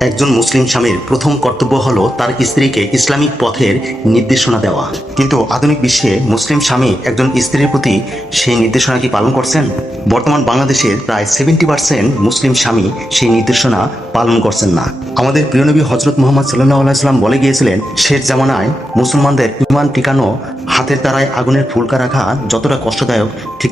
একজন মুসলিম স্বামীর প্রথম কর্তব্য হল তার স্ত্রীকে ইসলামিক পথের নির্দেশনা দেওয়া। কিন্তু আধুনিক বিশ্বে মুসলিম স্বামী একজন স্ত্রীর প্রতি সেই নির্দেশনা কি পালন করছেন? বর্তমান বাংলাদেশের প্রায় সেভেন্টি পার্সেন্ট মুসলিম স্বামী সেই নির্দেশনা পালন করছেন না। আমাদের প্রিয় নবী হজরত মোহাম্মদ সাল্লাহ আলাইসাল্লাম বলে গিয়েছিলেন, শেষ জামানায় মুসলমানদের ইমান টিকানো হাতের দ্বারায় আগুনের ফুলকা রাখা যতটা কষ্টদায়ক, ঠিক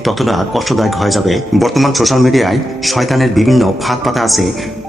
ততটা কষ্টদায়ক হয়ে যাবে। বর্তমান সোশ্যাল মিডিয়ায় শয়তানের বিভিন্ন ফাঁদ পাতা আছে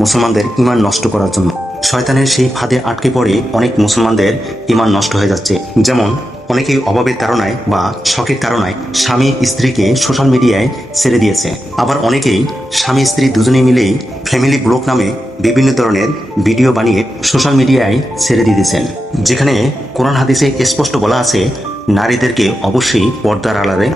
মুসলমানদের ইমান নষ্ট করার জন্য। শয়তানের সেই ফাঁদে আটকে পড়ে অনেক মুসলমানদের ইমান নষ্ট হয়ে যাচ্ছে। যেমন, অনেকেই অভাবের তাড়নায় বা শখের তাড়নায় স্বামী স্ত্রীকে সোশ্যাল মিডিয়ায় ছেড়ে দিয়েছে। আবার অনেকেই স্বামী স্ত্রী দুজনে মিলেই ফ্যামিলি ব্লগ নামে বিভিন্ন ধরনের ভিডিও বানিয়ে সোশ্যাল মিডিয়ায় ছেড়ে দিতেছেন যেখানে কোরআন হাদিসে স্পষ্ট বলা আছে নারীদেরকে অবশ্যই পর্দার আড়ালে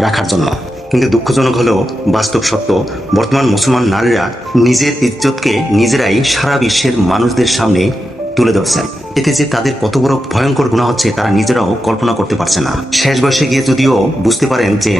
রাখার জন্য। কিন্তু দুঃখজনক হলেও বাস্তব সত্য, বর্তমান মুসলমান নারীরা নিজের ইজ্জতকে নিজেরাই সারা বিশ্বের মানুষদের সামনে তুলে ধরছেন। এতে যে তাদের কত বড় ভয়ঙ্কর গুণা হচ্ছে তারা নিজেরাও কল্পনা করতে পারছে না। শেষ বয়সে গিয়ে যদিও বুঝতে পারেন যে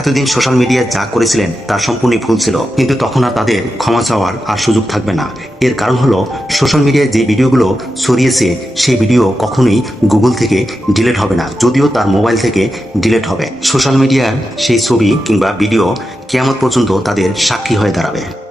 এতদিন সোশ্যাল মিডিয়া যা করেছিলেন তার সম্পূর্ণ ভুল ছিল, কিন্তু তখন আর তাদের ক্ষমা চাওয়ার আর সুযোগ থাকবে না। এর কারণ হলো সোশ্যাল মিডিয়ায় যে ভিডিওগুলো ছড়িয়েছে, সেই ভিডিও কখনোই গুগল থেকে ডিলেট হবে না, যদিও তার মোবাইল থেকে ডিলেট হবে। সোশ্যাল মিডিয়ার সেই ছবি কিংবা ভিডিও কেয়ামত পর্যন্ত তাদের সাক্ষী হয়ে দাঁড়াবে।